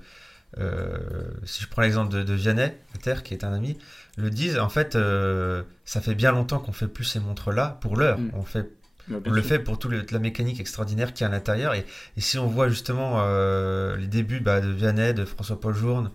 si je prends l'exemple de, de Vianney, Terre, qui est un ami, le disent, en fait, euh, ça fait bien longtemps qu'on fait plus ces montres-là pour l'heure. Mm. On, fait, on le fait pour toute la mécanique extraordinaire qui est à l'intérieur. Et, et si on voit justement euh, les débuts bah, de Vianney, de François-Paul Journe,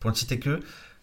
pour ne citer que,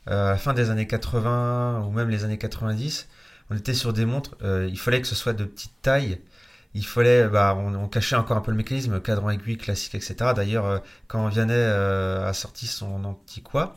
euh, à la fin des années 80 ou même les années 90, on était sur des montres, euh, il fallait que ce soit de petite taille. Il fallait, bah, on, cachait encore un peu le mécanisme, cadran aiguille classique, etc. D'ailleurs, euh, quand Vianney euh, a sorti son antiquois,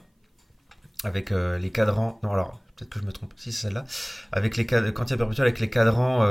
avec euh, les cadrans, non alors peut-être que je me trompe, si c'est celle-là, avec les cad- quantités perpétuelles, avec les cadrans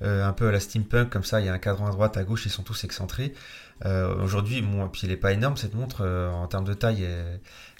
un peu à la steampunk, comme ça, il y a un cadran à droite, à gauche, ils sont tous excentrés. Aujourd'hui, bon, puis elle est pas énorme cette montre en termes de taille,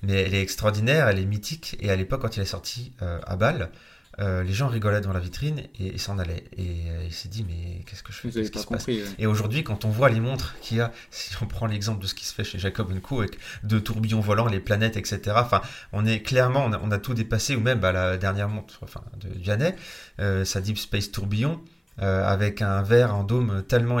mais elle est extraordinaire, elle est mythique. Et à l'époque, quand il est sorti à Bâle, euh, les gens rigolaient dans la vitrine et, s'en allaient. Et euh, il s'est dit, mais qu'est-ce que je fais se passe compris. ouais. Et aujourd'hui, quand on voit les montres qu'il y a, si on prend l'exemple de ce qui se fait chez Jacob Co avec deux tourbillons volants, les planètes, etc. Enfin, on est clairement, on a, on a tout dépassé, ou même bah, la dernière montre, enfin, de Vianney, euh, sa Deep Space Tourbillon, avec un verre en dôme tellement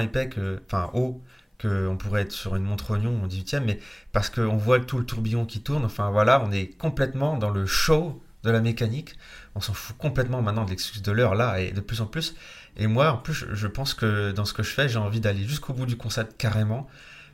épais que, enfin, haut, qu'on pourrait être sur une montre oignon au 18e, mais parce qu'on voit tout le tourbillon qui tourne, enfin voilà, on est complètement dans le show de la mécanique. On s'en fout complètement maintenant de l'excuse de l'heure là, et de plus en plus. Et moi, en plus, je- pense que dans ce que je fais, j'ai envie d'aller jusqu'au bout du concept carrément,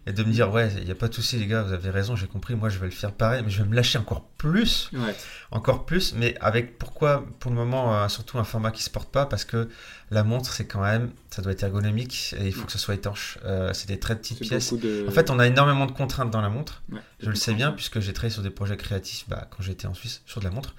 et de me dire, ouais, il n'y a pas de souci les gars, vous avez raison, j'ai compris, moi je vais le faire pareil, mais je vais me lâcher encore plus Ouais. encore plus, mais avec pourquoi pour le moment euh, surtout un format qui se porte pas parce que la montre c'est quand même ça doit être ergonomique et il faut que ce soit étanche. Euh, c'est des très petites pièces. de. En fait, on a énormément de contraintes dans la montre. Ouais, Je le sais bien puisque j'ai travaillé sur des projets créatifs bah, quand j'étais en Suisse sur de la montre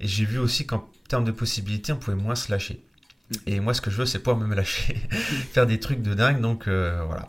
et j'ai vu aussi qu'en termes de possibilités on pouvait moins se lâcher. Mm. Et moi ce que je veux c'est pouvoir me lâcher, faire des trucs de dingue donc euh, voilà.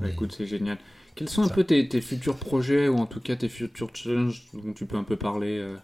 Mais- écoute, c'est génial. Quels sont un peu tes, tes futurs projets ou en tout cas tes futurs challenges dont tu peux un peu parler euh,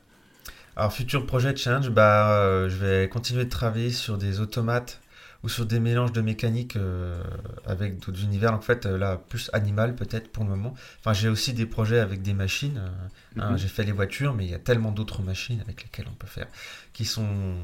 Alors, futur projet challenge, bah, euh, je vais continuer de travailler sur des automates ou sur des mélanges de mécanique euh, avec d'autres univers. En fait, là, plus animal peut-être pour le moment. Enfin, j'ai aussi des projets avec des machines. hein, mhm. j'ai fait les voitures, mais il y a tellement d'autres machines avec lesquelles on peut faire, qui sont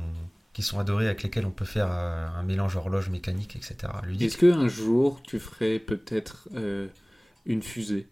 qui sont adorées, avec lesquelles on peut faire euh, un mélange horloge mécanique, etc. Est-ce qu'un jour tu ferais peut-être euh, une fusée?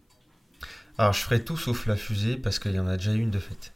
Alors, je ferai tout sauf la fusée parce qu'il y en a déjà une de faite.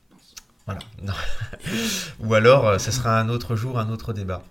Voilà. Non. Ou alors, euh, ce sera un autre jour, un autre débat.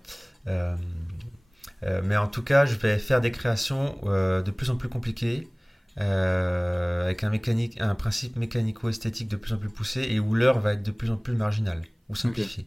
Euh, euh, mais en tout cas, je vais faire des créations de plus en plus compliquées, euh, avec un, mécanique, un principe mécanico-esthétique de plus en plus poussé et où l'heure va être de plus en plus marginale ou simplifiée.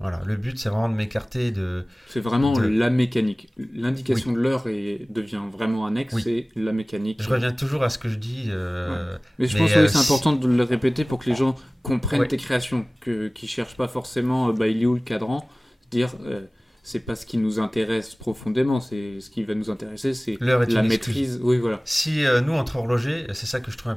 Voilà. Le but, c'est vraiment de m'écarter de. C'est vraiment De- la mécanique. L'indication de l'heure devient vraiment annexe, Oui. c'est la mécanique. Je reviens toujours à ce que je dis. euh, Mais je Mais, pense que euh, oui, c'est si- important de le répéter pour que les gens comprennent Ouais. tes créations, que, qui cherchent pas forcément euh, bah, il est où le cadran, dire euh, c'est pas ce qui nous intéresse profondément, c'est ce qui va nous intéresser, c'est la maîtrise. Oui, voilà. Si nous, entre horlogers, c'est ça que je trouve un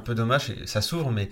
peu dommage, et ça s'ouvre, mais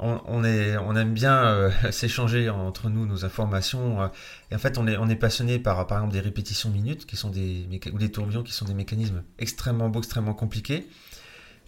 on, on est, on aime bien euh, s'échanger entre nous nos informations. euh, et en fait, on est, on est passionné par, par exemple, des répétitions minutes, qui sont des, ou des tourbillons, qui sont des mécanismes extrêmement beaux, extrêmement compliqués.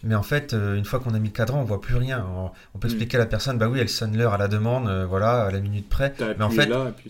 Mais en fait, euh, une fois qu'on a mis le cadran, on voit plus rien. On, on peut Mm. expliquer à la personne, bah oui, elle sonne l'heure à la demande, voilà, à la minute près. Mais en fait- là, et puis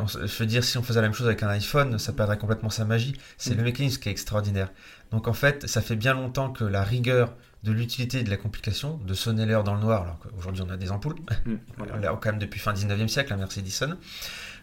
on je veux dire, si on faisait la même chose avec un iPhone, ça perdrait complètement sa magie. C'est Mm. le mécanisme qui est extraordinaire. Donc en fait, ça fait bien longtemps que la rigueur de l'utilité et de la complication, de sonner l'heure dans le noir, alors qu'aujourd'hui on a des ampoules, Mm, voilà. là, quand même depuis fin 19e siècle, un Mercedes Edison,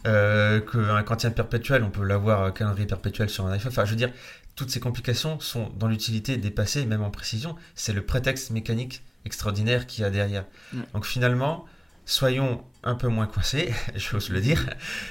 euh, qu'un quantien perpétuel, on peut l'avoir un calendrier perpétuel sur un iPhone. Enfin, je veux dire, toutes ces complications sont dans l'utilité dépassées, même en précision. C'est le prétexte mécanique extraordinaire qu'il y a derrière. Ouais. Donc finalement, soyons un peu moins coincés, j'ose le dire.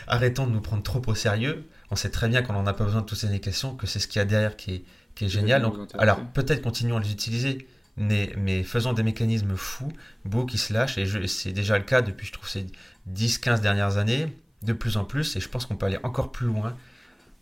Arrêtons de nous prendre trop au sérieux. On sait très bien qu'on n'en a pas besoin de toutes ces indications, que c'est ce qu'il y a derrière qui est, qui est Qui génial. Donc, alors, peut-être continuons à les utiliser, mais, mais faisons des mécanismes fous, beaux, qui se lâchent. Et c'est déjà le cas depuis, je trouve, ces 10-15 dernières années, de plus en plus. Et je pense qu'on peut aller encore plus loin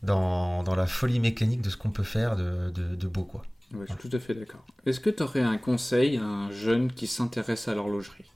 dans, dans la folie mécanique de ce qu'on peut faire de, de, de beau, quoi. Ouais, je suis tout à fait d'accord. Est-ce que tu aurais un conseil à un jeune qui s'intéresse à l'horlogerie?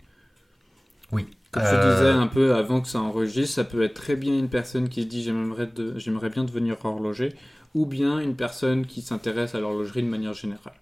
Oui. Comme je Euh, disais un peu avant que ça enregistre, ça peut être très bien une personne qui se dit j'aimerais de- j'aimerais bien devenir horloger, ou bien une personne qui s'intéresse à l'horlogerie de manière générale.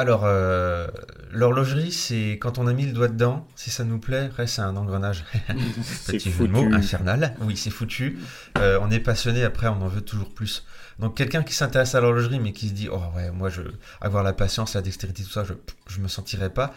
Alors, euh, l'horlogerie, c'est quand on a mis le doigt dedans, si ça nous plaît, après, c'est un engrenage. Petit jeu de mots infernal. Oui, c'est foutu. Euh, on est passionné, après, on en veut toujours plus. Donc, quelqu'un qui s'intéresse à l'horlogerie, mais qui se dit, oh ouais, moi, je avoir la patience, la dextérité, tout ça, je, je me sentirais pas.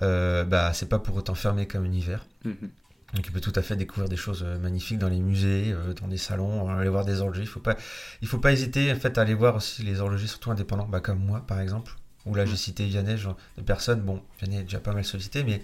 Euh, bah, c'est pas pour autant fermé comme univers. Mhm. Donc, il peut tout à fait découvrir des choses magnifiques dans les musées, dans des salons, aller voir des horlogers. Il faut pas, il faut pas hésiter, en fait, à aller voir aussi les horlogers, surtout indépendants, bah, comme moi, par exemple. Où là, j'ai cité Vianney, genre, des personnes, bon, Vianney est déjà pas mal sollicité, mais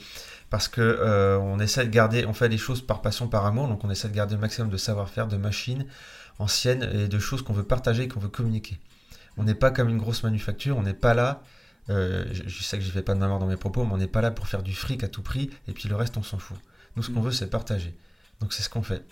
parce que euh, on essaie de garder, on fait les choses par passion, par amour, donc on essaie de garder le maximum de savoir-faire, de machines anciennes et de choses qu'on veut partager, qu'on veut communiquer. On n'est pas comme une grosse manufacture, on n'est pas là. euh, je, je sais que je vais pas de mort dans mes propos, mais on n'est pas là pour faire du fric à tout prix, et puis le reste, on s'en fout. Nous, ce qu'on Mm. veut, c'est partager. Donc, c'est ce qu'on fait.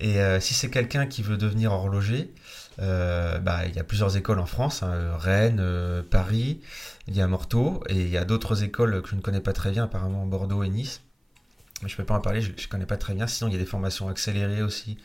Et euh, si c'est quelqu'un qui veut devenir horloger, euh, bah, il y a plusieurs écoles en France, hein, Rennes, euh, Paris, il y a Morteau, et il y a d'autres écoles que je ne connais pas très bien, apparemment Bordeaux et Nice. je ne peux pas en parler, je ne connais pas très bien. Sinon, il y a des formations accélérées aussi.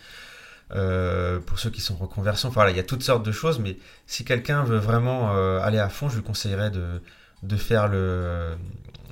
Pour ceux qui sont reconversion. Enfin, voilà, il y a toutes sortes de choses, mais si quelqu'un veut vraiment aller à fond, je lui conseillerais de, de faire le.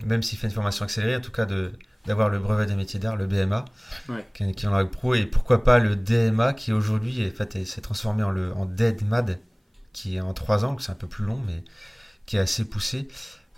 Même s'il fait une formation accélérée, en tout cas de d'avoir le brevet des métiers d'art, le BMA, qui, est en pro, et pourquoi pas le DMA, qui aujourd'hui en fait, s'est transformé en, le, en DEDMAD, qui est en trois ans, c'est un peu plus long, mais qui est assez poussé.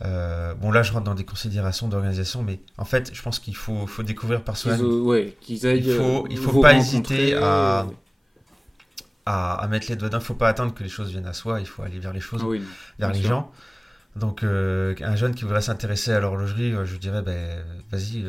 Euh, bon, là, je rentre dans des considérations d'organisation, mais en fait, je pense qu'il faut, faut découvrir par soi-même. Ouais. Il faut, il faut pas hésiter à, à, à, mettre les doigts dedans. Il faut pas attendre que les choses viennent à soi. Il faut aller vers les choses, vers les gens. Donc, euh, un jeune qui voudrait s'intéresser à l'horlogerie, euh, je dirais, ben, vas-y,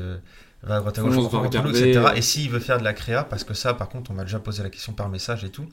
va à droite à gauche, etc. Et s'il veut faire de la créa, parce que ça, par contre, on m'a déjà posé la question par message et tout.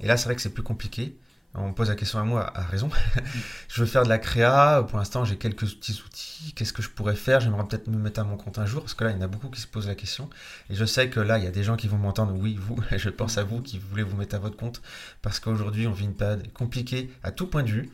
Et là, c'est vrai que c'est plus compliqué on me pose la question à moi, à raison. je veux faire de la créa. Pour l'instant, j'ai quelques petits outils. Qu'est-ce que je pourrais faire? J'aimerais peut-être me mettre à mon compte un jour. Parce que là, il y en a beaucoup qui se posent la question. Et je sais que là, il y a des gens qui vont m'entendre. Oui, vous, je pense à vous qui voulez vous mettre à votre compte. Parce qu'aujourd'hui, on vit une période compliquée à tout point de vue.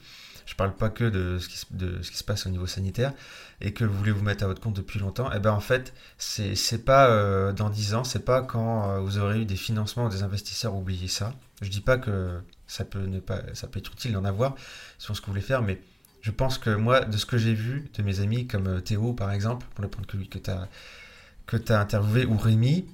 Je parle pas que de ce, qui, se passe au niveau sanitaire et que vous voulez vous mettre à votre compte depuis longtemps. Et eh ben en fait, c'est pas euh, dans 10 ans, c'est pas quand euh, vous aurez eu des financements ou des investisseurs, oubliez ça. Je dis pas que ça peut, ne pas, ça peut être utile d'en avoir sur ce que vous voulez faire, mais je pense que moi, de ce que j'ai vu de mes amis comme euh, Théo par exemple, pour le prendre que lui que tu as, interviewé, ou Rémi,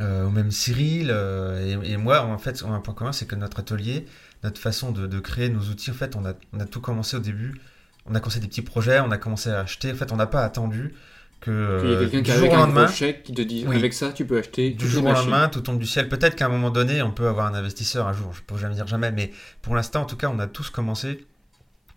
ou même Cyril, et, moi, en fait, on a un point commun, c'est que notre atelier, notre façon de, créer nos outils, en fait, on a, on a, tout commencé au début, on a commencé des petits projets, on a commencé à acheter, en fait, on n'a pas attendu que il y a quelqu'un qui a avec un chèque qui te dit avec ça tu peux acheter du jour au lendemain tout tombe du ciel. Peut-être qu'à un moment donné on peut avoir un investisseur un jour. Je peux jamais dire jamais mais pour l'instant en tout cas on a tous commencé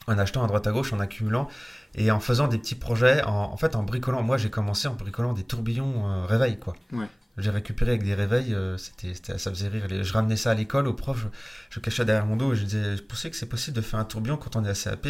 en achetant à droite à gauche en accumulant et en faisant des petits projets en, fait en bricolant. Moi j'ai commencé en bricolant des tourbillons euh, réveil quoi. Ouais j'ai récupéré avec des réveils, euh, c'était, ça faisait rire. Je ramenais ça à l'école au prof, je, cachais derrière mon dos et je disais, je pensais que c'est possible de faire un tourbillon quand on est à CAP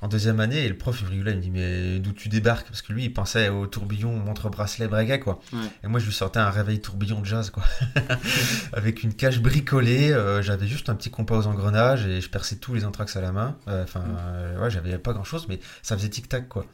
en deuxième année. Et le prof, il rigolait, il me dit, mais d'où tu débarques? Parce que lui, il pensait au tourbillon, montre bracelet, breguet, quoi. Et moi, je lui sortais un réveil tourbillon de jazz, quoi. avec une cage bricolée, euh, j'avais juste un petit compas aux engrenages et je perçais tous les entraxes à la main. Euh, enfin, ouais, j'avais pas grand chose, mais ça faisait tic-tac, quoi.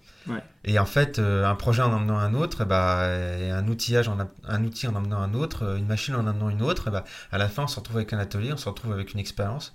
Et en fait, euh, un projet en emmenant un autre, bah, et un outillage, en, un outil en emmenant un autre, euh, une machine en emmenant une autre, bah, à la fin, on se retrouve avec un atelier, on se retrouve avec une expérience.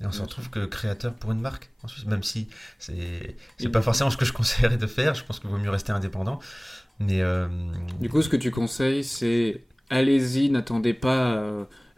Et on se retrouve que créateur pour une marque, même si c'est c'est pas forcément ce que je conseillerais de faire. Je pense qu'il vaut mieux rester indépendant. Mais euh, du coup, ce que tu conseilles, c'est allez-y, n'attendez pas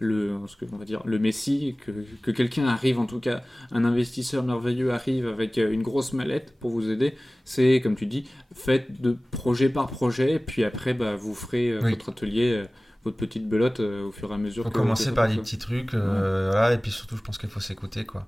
le, ce que on va dire, le Messi, que, que quelqu'un arrive, en tout cas, un investisseur merveilleux arrive avec euh, une grosse mallette pour vous aider. C'est, comme tu dis, faites de projet par projet, puis après, bah, vous ferez euh, votre atelier euh, votre petite belote au fur et à mesure. Faut commencer par des petits trucs, voilà, et puis surtout, je pense qu'il faut s'écouter, quoi.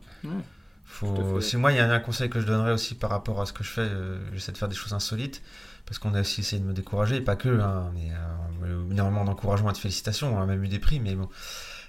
Faut... Si moi, il y a un conseil que je donnerais aussi par rapport à ce que je fais, j'essaie de faire des choses insolites, parce qu'on a aussi essayé de me décourager, pas que, hein, mais énormément d'encouragement et de félicitations, on a même eu des prix, mais bon.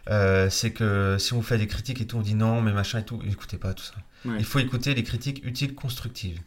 Euh, c'est que si on fait des critiques et tout, on dit non, mais machin et tout, écoutez pas tout ça. Il faut écouter les critiques utiles, constructives.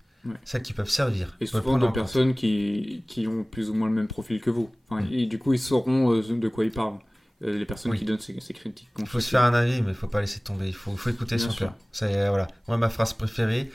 Celles qui peuvent servir. Et souvent de personnes qui, qui, ont plus ou moins le même profil que vous. Et du coup, ils sauront euh, de quoi ils parlent. Euh, les personnes qui donnent ces, critiques. Il faut se faire un avis, mais il faut pas laisser tomber. Il faut, faut écouter son cœur. Voilà. Moi, ma phrase préférée,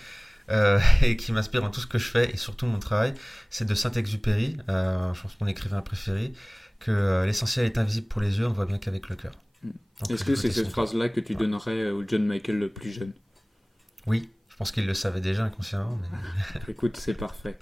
et qui m'inspire dans tout ce que je fais et surtout mon travail, c'est de Saint-Exupéry, je pense mon écrivain préféré, que l'essentiel est invisible pour les yeux, on voit bien qu'avec le cœur. Est-ce que c'est cette phrase-là que tu donnerais au John Michael le plus jeune? Oui, je pense qu'il le savait déjà inconsciemment. Écoute, c'est parfait.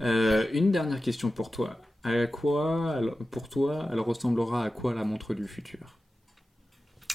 Euh, une dernière question pour toi. À quoi, pour toi, elle ressemblera à quoi la montre du futur?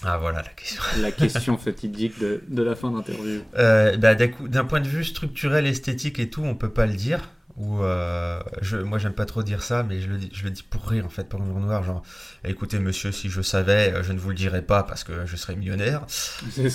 Ah voilà la question. La question fatidique de, de la fin d'interview. Euh, bah, D'un point de vue structurel, esthétique et tout, on peut pas le dire où euh, je, moi j'aime pas trop dire ça, mais je le, dis, je le dis pour rire en fait, pour le noir, genre écoutez monsieur, si je savais, je ne vous le dirais pas parce que je serais millionnaire.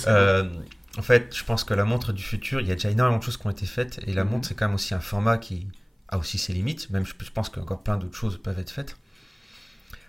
Euh, en fait, je pense que la montre du futur, il y a déjà énormément de choses qui ont été faites, et la mhm. montre c'est quand même aussi un format qui a aussi ses limites, même je, pense qu'encore plein d'autres choses peuvent être faites.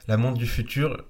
La montre du futur,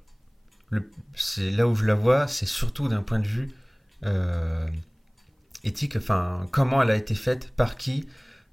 c'est là où je la vois, c'est surtout d'un point de vue euh, éthique, enfin comment elle a été faite, par qui,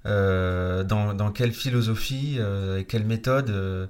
euh, dans, quelle philosophie euh, quelle méthode,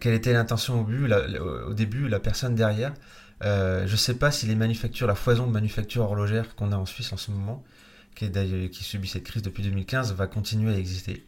quelle était l'intention au, au début, la personne derrière. je ne sais pas si les manufactures, la foison de manufactures horlogères qu'on a en Suisse en ce moment, qui, qui subit cette crise depuis 2015, va continuer à exister.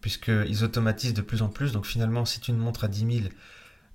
puisqu'ils automatisent de plus en plus. Donc finalement, si une montre à 10 000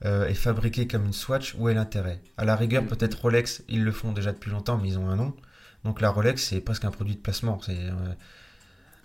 euh, est fabriquée comme une Swatch, où est l'intérêt? À la rigueur, Mhm. peut-être Rolex, ils le font déjà depuis longtemps, mais ils ont un nom. Donc la Rolex, c'est presque un produit de placement. C'est euh,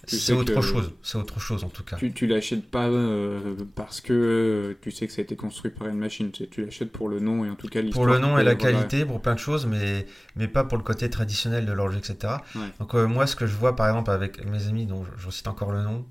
c'est autre chose. C'est autre chose en tout cas. Tu, tu l'achètes pas euh, parce que euh, tu sais que ça a été construit par une machine. Tu, tu l'achètes pour le nom et en tout cas l'histoire. Pour le nom et la qualité, pour plein de choses, mais, mais pas pour le côté traditionnel de l'horloge, etc. Ouais. Donc moi, ce que je vois par exemple avec mes amis, dont je, je cite encore le nom,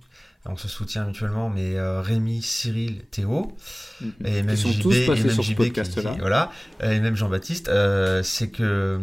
on se soutient mutuellement, mais euh, Rémi, Cyril, Théo, Mhm. et même Ils sont JB, tous et même JB qui- voilà, et même Jean-Baptiste, euh, c'est que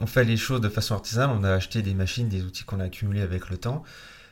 on fait les choses de façon artisanale, on a acheté des machines, des outils qu'on a accumulés avec le temps,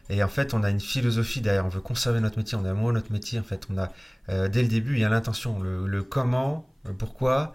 et en fait on a une philosophie derrière, on veut conserver notre métier, on a amoureux de notre métier, en fait on a, euh, dès le début, il y a l'intention, le, le comment, le pourquoi,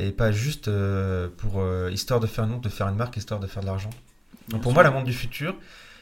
et pas juste pour histoire de faire une montre, de faire une marque, histoire de faire de l'argent. Donc pour moi, la montre du futur,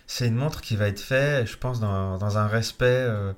c'est une montre qui va être faite, je pense, dans, dans un respect, euh,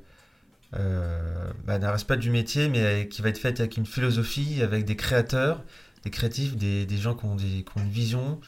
euh, bah, respect du métier, mais qui va être faite avec une philosophie, avec des créateurs, des créatifs, des, des gens qui ont, des, qui ont une vision,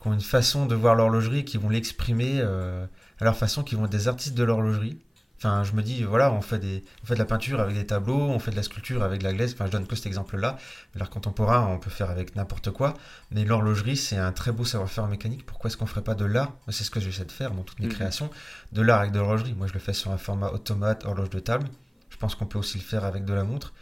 qui ont une façon de voir l'horlogerie, qui vont l'exprimer euh, à leur façon, qui vont être des artistes de l'horlogerie. Enfin, je me dis, voilà, on fait, des, on fait de la peinture avec des tableaux, on fait de la sculpture avec de la glaise. Enfin, je donne que cet exemple-là. L'art contemporain, on peut faire avec n'importe quoi. Mais l'horlogerie, c'est un très beau savoir-faire en mécanique. Pourquoi est-ce qu'on ferait pas de l'art? C'est ce que j'essaie de faire dans toutes mes Mhm. créations. De l'art avec de l'horlogerie. Moi, je le fais sur un format automate, horloge de table. Je pense qu'on peut aussi le faire avec de la montre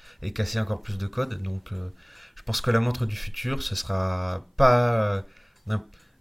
et casser encore plus de code. Donc, euh, je pense que la montre du futur, ce sera pas. euh,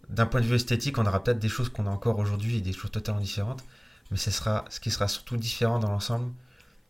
D'un point de vue esthétique, on aura peut-être des choses qu'on a encore aujourd'hui et des choses totalement différentes. Mais ce, sera, ce qui sera surtout différent dans l'ensemble,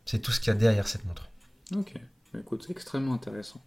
c'est tout ce qu'il y a derrière cette montre. Ok, écoute, c'est extrêmement intéressant.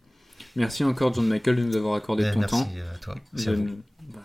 Merci encore John Michael de nous avoir accordé Eh, ton merci temps. à toi. Je, C'est à vous. bah,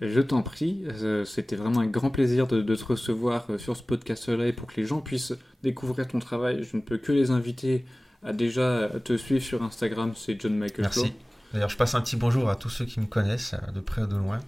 je t'en prie, euh, c'était vraiment un grand plaisir de, de te recevoir euh, sur ce podcast-là et pour que les gens puissent découvrir ton travail. Je ne peux que les inviter à déjà te suivre sur Instagram, c'est John Michael Merci. Flow. D'ailleurs, je passe un petit bonjour à tous ceux qui me connaissent, euh, de près ou de loin.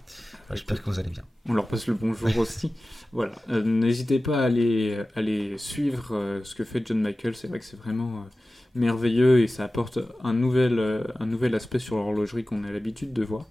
J'espère que vous allez bien. On leur passe le bonjour aussi. Voilà. Euh, N'hésitez pas à aller, à aller suivre euh, ce que fait John Michael. C'est vrai que c'est vraiment euh, merveilleux et ça apporte un nouvel, euh, un nouvel aspect sur l'horlogerie qu'on a l'habitude de voir.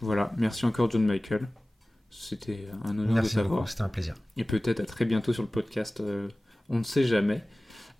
Voilà. Merci encore John Michael. C'était un honneur Merci de t'avoir. c'était un plaisir. Et peut-être à très bientôt sur le podcast. euh, on ne sait jamais.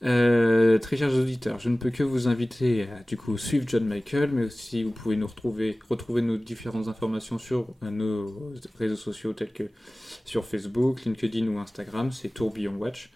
Euh, très chers auditeurs, je ne peux que vous inviter à du coup suivre John Michael, mais aussi vous pouvez nous retrouver, retrouver nos différentes informations sur euh, nos réseaux sociaux tels que sur Facebook, LinkedIn ou Instagram, c'est Tourbillon Watch,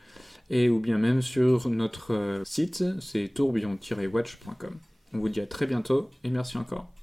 et ou bien même sur notre euh, site, c'est tourbillon-watch.com. On vous dit à très bientôt et merci encore.